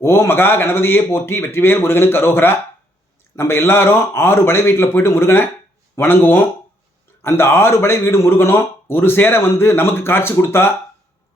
ஓ மகா கணபதியே போற்றி வெற்றிவேல் முருகனுக்கு அரோகரா. நம்ம எல்லாரும் ஆறு படை வீட்டில் போயிட்டு முருகனை வணங்குவோம். அந்த ஆறு படை வீடு முருகனும் ஒரு சேர வந்து நமக்கு காட்சி கொடுத்தா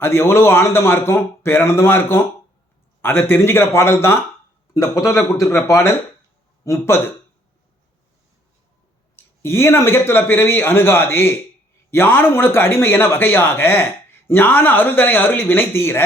அது எவ்வளோ ஆனந்தமாக இருக்கும் பேரானந்தமாக இருக்கும். அதை தெரிஞ்சுக்கிற பாடல் தான் இந்த புத்தகத்தில் கொடுத்துருக்கிற பாடல் முப்பது. ஈன மிகத்தில பிறவி அணுகாதே யானும் உனக்கு அடிமை என வகையாக ஞான அருள்தனை அருளி வினை தீர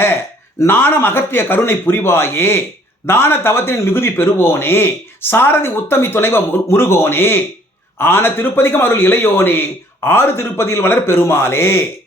நாணம் அகற்றிய கருணை புரிவாயே. தான தவத்தின் மிகுதி பெறுவோனே. சாரதி உத்தமி துணைவ முருகோனே. ஆன திருப்பதிக்கும் அருள் இளையோனே. ஆறு திருப்பதியில் வளர் பெருமாளே.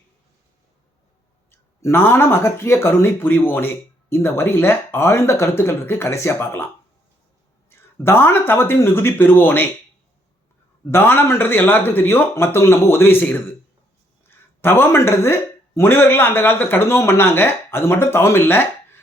நாணம் அகற்றிய கருணை புரிவோனே. இந்த வரியில ஆழ்ந்த கருத்துக்கள் இருக்கு. கடைசியா பார்க்கலாம். தான தவத்தின் மிகுதி பெறுவோனே. தானம்ன்றது எல்லாருக்கும் தெரியும். மற்றவங்க நம்ம உதவி செய்கிறது தவம்ன்றது முனிவர்கள் அந்த காலத்தில் கடுந்தவம் பண்ணாங்க. அது மட்டும் தவம் இல்லை.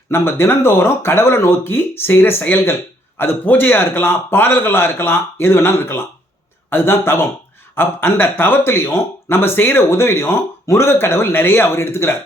நம்ம தினந்தோறும் கடவுளை நோக்கி செய்கிற செயல்கள். அது பூஜையாக இருக்கலாம் பாடல்களாக இருக்கலாம் எது வேணாலும் இருக்கலாம். அதுதான் தவம். அப் அந்த தவத்திலையும் நம்ம செய்கிற உதவிலையும் முருகக்கடவுள் நிறைய அவர் எடுத்துக்கிறார்.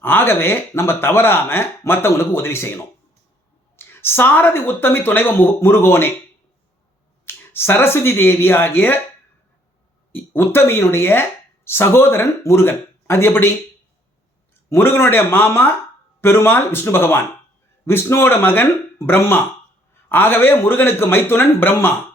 ஆகவே நம்ம தவறாமல் மற்றவங்களுக்கு உதவி செய்யணும். சாரதி உத்தமி துணைவ மு- முருகோனே. சரஸ்வதி தேவி ஆகிய உத்தமியினுடைய சகோதரன் முருகன். அது எப்படி? முருகனுடைய மாமா பெருமாள் விஷ்ணு பகவான். விஷ்ணுவோட மகன் பிரம்மா. ஆகவே முருகனுக்கு மைத்துனன் பிரம்மா.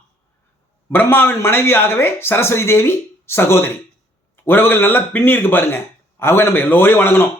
பிரம்மாவின் மனைவி ஆகவே சரஸ்வதி தேவி சகோதரி. உறவுகள் நல்லா பின்னி இருக்கு பாருங்க. ஆகவே நம்ம எல்லோரையும் வணங்கணும்.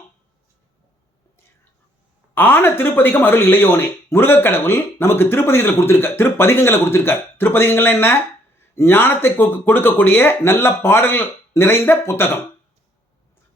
ஆன திருப்பதிகம் அருள் இளையோனே. முருகக் கடவுள் நமக்கு திருப்பதிகத்தில் கொடுத்துருக்கார் திருப்பதிகங்களை கொடுத்துருக்கார். திருப்பதிகங்கள் என்ன? ஞானத்தை கொ- கொடுக்கக்கூடிய நல்ல பாடல் நிறைந்த புத்தகம்.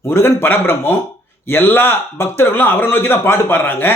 முருகன் பரபிரம்மம் எல்லா பக்தர்களும் அவரை நோக்கி தான் பாட்டு பாடுறாங்க.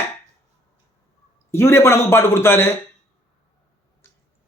இவர் எப்போ நமக்கு பாட்டு கொடுத்தாரு?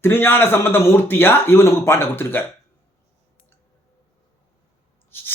திருஞான சம்பந்த மூர்த்தியா இவர் நமக்கு பாட்டை கொடுத்துருக்கார்.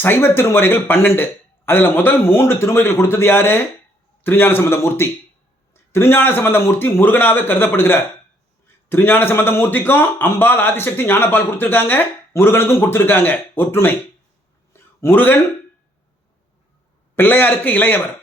சைவ திருமுறைகள் பன்னெண்டு. அதில் முதல் மூன்று திருமுறைகள் கொடுத்தது யாரு? திருஞான சம்பந்த மூர்த்தி. திருஞான சம்பந்த மூர்த்தி முருகனாவே கருதப்படுகிறார். திருஞான சம்பந்த மூர்த்திக்கும் அம்பாள் ஆதிசக்தி ஞானப்பால் கொடுத்துருக்காங்க. முருகனுக்கும் கொடுத்துருக்காங்க. ஒற்றுமை. முருகன் பிள்ளையாருக்கு இளையவர்.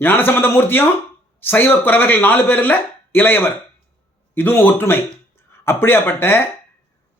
ஞானசம்பந்த மூர்த்தியும் சைவ குறவர்கள் நாலு பேரில் இளையவர். இதுவும் ஒற்றுமை. அப்படியாப்பட்ட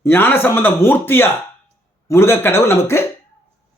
ஞானசம்பந்த மூர்த்தியா முருகக் கடவுள் நமக்கு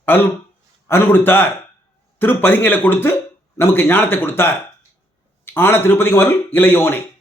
அருள் அருள் கொடுத்தார். திருப்பதிங்களை கொடுத்து நமக்கு ஞானத்தை கொடுத்தார். ஆன திருப்பதிக்கு அருள் இளையோனை.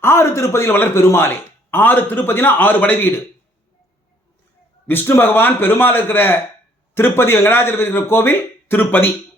ஆறு திருப்பதியில் வளர் பெருமாளே. ஆறு திருப்பதினா ஆறு படை வீடு. விஷ்ணு பகவான் பெருமாள் இருக்கிற திருப்பதி வெங்கடாஜலபதி இருக்கிற கோவில் திருப்பதி.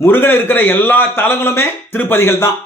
முருகன் இருக்கிற எல்லா தலங்களுமே திருப்பதிகள் தான்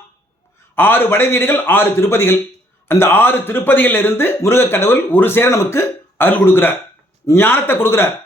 ஆறு படை ஆறு திருப்பதிகள். அந்த ஆறு திருப்பதிகள் இருந்து முருகக் கடவுள் ஒரு சேர நமக்கு அருள் கொடுக்கிறார். ஞானத்தை கொடுக்கிறார்.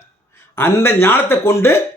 அந்த ஞானத்தை கொண்டு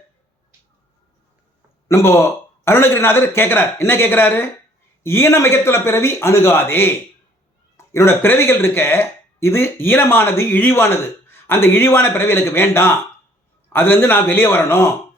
நம்ம அருணகிரிநாதர் கேட்குறார். என்ன கேட்குறாரு? ஈனமிகத்துல பிறவி அணுகாதே. என்னோட பிறவிகள் இருக்க இது ஈனமானது இழிவானது. அந்த இழிவான பிறவி எனக்கு வேண்டாம். அதுலேருந்து நான் வெளியே வரணும்.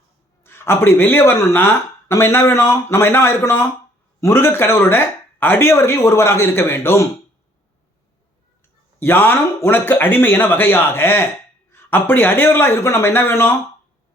அப்படி வெளியே வரணும்னா நம்ம என்ன வேணும்? நம்ம என்ன இருக்கணும்? முருகக் கடவுளோட அடியவர்கள் ஒருவராக இருக்க வேண்டும். யானும் உனக்கு அடிமை என வகையாக. அப்படி அடியவர்களாக இருக்கும் நம்ம என்ன வேணும்?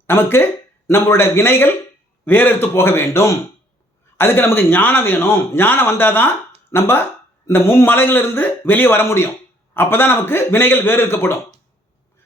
நமக்கு நம்மளோட வினைகள் வேறெடுத்து போக வேண்டும். அதுக்கு நமக்கு ஞானம் வேணும். ஞானம் வந்தால் தான் நம்ம இந்த மும்மலைகளிலிருந்து வெளியே வர முடியும். அப்போ தான் நமக்கு வினைகள் வேறு இருக்கப்படும்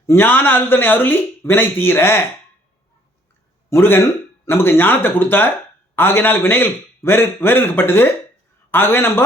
ஞான அருள்தனை அருளி வினை தீர. முருகன் நமக்கு ஞானத்தை கொடுத்தார். ஆகையினால் வினைகள் வேறு வேறு இருக்கப்பட்டது ஆகவே நம்ம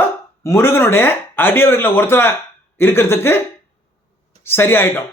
முருகனுடைய அடியவர்களை ஒருத்தராக இருக்கிறதுக்கு சரியாயிட்டோம்.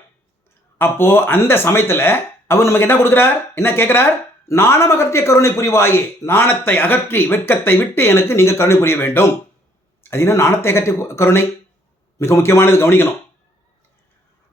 அப்போது அந்த சமயத்தில் அவர் நமக்கு என்ன கொடுக்குறார்? என்ன கேட்குறார்? நாணம் அகற்றிய கருணை புரிவாயே நாணத்தை அகற்றி வெட்கத்தை விட்டு எனக்கு நீங்கள் கருணை புரிய வேண்டும். அது என்ன நாணத்தை அகற்றிய கருணை? மிக முக்கியமானது கவனிக்கணும்.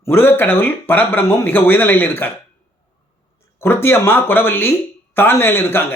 முருகக்கடவுள் பரபிரம்மம் மிக உயர்ந்த நிலையில் இருக்கார். குரத்தி அம்மா குரவல்லி தாழ்நிலையில் இருக்காங்க.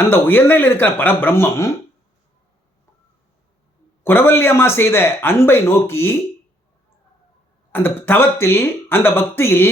அந்த உயர்நிலையில் இருக்கிற பரபிரம்மம் குரவல்லி அம்மா செய்த அன்பை நோக்கி அந்த தவத்தில் அந்த பக்தியில்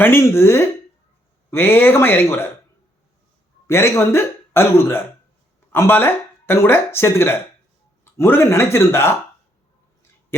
கனிந்து வேகமாக இறங்கி வரார் இறங்கி வந்து அருள் கொடுக்குறார். அம்பால தன் கூட சேர்த்துக்கிறார். முருகன் நினைச்சிருந்தா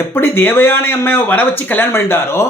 எப்படி தேவயானை அம்மையை வர வச்சு கல்யாணம் பண்ணிட்டாரோ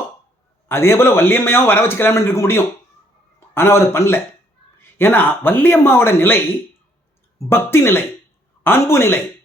அதே போல் வள்ளியம்மையாவும் வர வச்சு கல்யாணம் பண்ணிருக்க முடியும். ஆனால் அவர் பண்ணல. ஏன்னா வள்ளியம்மாவோட நிலை பக்தி நிலை அன்பு நிலை.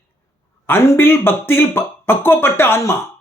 அன்பில் பக்தியில் ப பக்குவப்பட்ட ஆன்மா.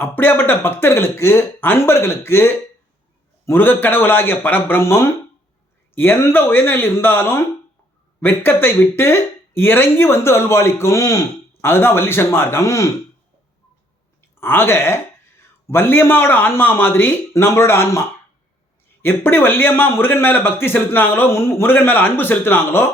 அப்படியாப்பட்ட பக்தர்களுக்கு அன்பர்களுக்கு முருகக் கடவுளாகிய பரபிரம்மம் எந்த உயர்நிலையில் இருந்தாலும் வெட்கத்தை விட்டு இறங்கி வந்து அல்வாளிக்கும் அதுதான் வள்ளி சன்மார்க்கம். ஆக வள்ளியம்மாவோட ஆன்மா மாதிரி நம்மளோட ஆன்மா. எப்படி வள்ளியம்மா முருகன் மேலே பக்தி செலுத்தினாங்களோ முன் முருகன் மேலே அன்பு செலுத்தினாங்களோ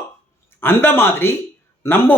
அந்த மாதிரி நம்ம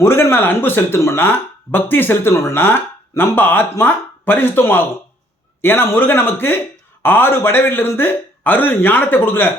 முருகன் மேலே அன்பு செலுத்தணும்னா பக்தி செலுத்தணும்னா நம்ம ஆத்மா பரிசுத்தமாகும். ஏன்னா முருகன் நமக்கு ஆறு வடவிலிருந்து அருள் ஞானத்தை கொடுக்குறார்.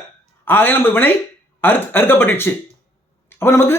ஆக நம்ம வினை அறு அறுக்கப்பட்டுச்சு அப்போ நமக்கு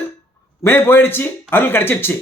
வினை போயிடுச்சு அருள் கிடைச்சிடுச்சு.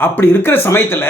அப்படி இருக்கிற சமயத்தில்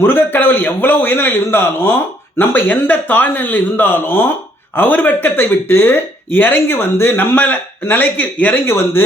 முருகக்கடவுள் எவ்வளோ உயர்நிலையில் இருந்தாலும் நம்ம எந்த தாழ்நிலையில் இருந்தாலும் அவர் வெட்கத்தை விட்டு இறங்கி வந்து நம்ம நிலைக்கு இறங்கி வந்து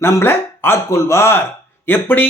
நம்மளை ஆட்கொள்வார். எப்படி?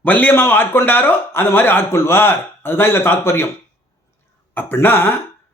வல்லியமாக ஆட்கொண்டாரோ அந்த மாதிரி ஆட்கொள்வார். அதுதான் இதில் தாத்பரியம். அப்படின்னா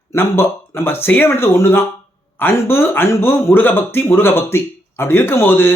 நம்ம நம்ம செய்ய வேண்டியது ஒன்று தான் அன்பு அன்பு முருக பக்தி அப்படி இருக்கும்போது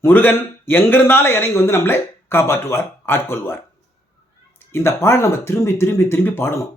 முருகன் எங்கிருந்தாலும் இறங்கி வந்து நம்மளை காப்பாற்றுவார் ஆட்கொள்வார். இந்த பாடல் நம்ம திரும்பி திரும்பி திரும்பி பாடணும்.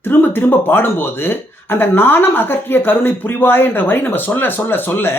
திரும்ப திரும்ப பாடும்போது அந்த நாணம் அகற்றிய கருணை புரிவாய் என்ற வரி நம்ம சொல்ல சொல்ல சொல்ல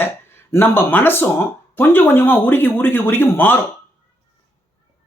நம்ம மனசும் கொஞ்சம் கொஞ்சமாக உருகி உருகி உருகி மாறும்.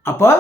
அப்போ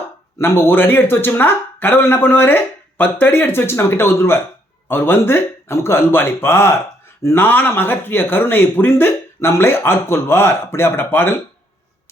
நம்ம ஒரு அடி எடுத்து வச்சோம்னா கடவுள் என்ன பண்ணுவார்? பத்து அடி எடுத்து வச்சு நம்ம கிட்ட வந்துருவார் அவர் வந்து நமக்கு அல்பாளிப்பார் நாணம் அகற்றிய கருணையை புரிந்து நம்மளை ஆட்கொள்வார். அப்படியாப்பட்ட பாடல்.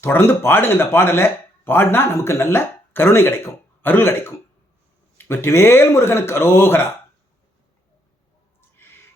தொடர்ந்து பாடுங்க இந்த பாடலை. பாடினா நமக்கு நல்ல கருணை கிடைக்கும் அருள் கிடைக்கும். வெற்றிவேல் முருகனுக்கு அரோகரா.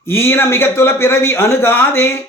ஈன மிகத்துல பிறவி அணுகாதே.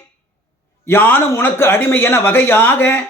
யானும் உனக்கு அடிமை என வகையாக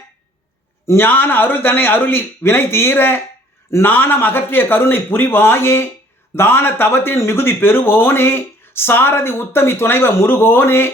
ஞான அருள் தனை அருளி வினை தீர நாணம் அகற்றிய கருணை புரிவாயே. தான தவத்தின் மிகுதி பெறுவோனே. சாரதி உத்தமி துணைவ முருகோனே.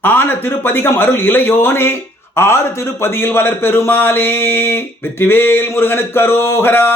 ஆன திருப்பதிகம் அருள் இளையோனே ஆறு திருப்பதியில் வளர் பெருமாளே. வெற்றிவேல் முருகனுக்கு அரோகரா.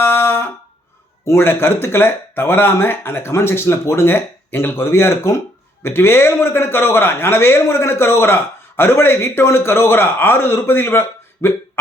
உங்களோட கருத்துக்களை தவறாமல் அந்த கமெண்ட் செக்ஷனில் போடுங்க. எங்களுக்கு உதவியாக இருக்கும். வெற்றிவேல் முருகனுக்கு அரோகரா ஞானவேல் முருகனுக்கு அரோகரா அறுவடை வீட்டவனுக்கு அரோகரா ஆறு திருப்பதியில்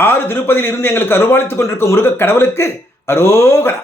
ஆறு திருப்பதியில் இருந்து எங்களுக்கு அருவாளித்துக் கொண்டிருக்கும் முருக கடவுளுக்கு அரோகரா.